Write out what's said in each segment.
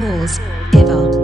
pause, ever.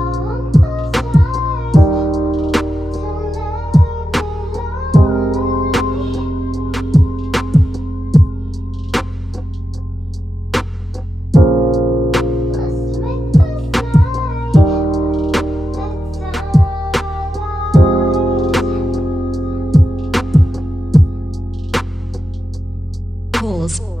Pause.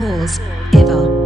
pause, ever.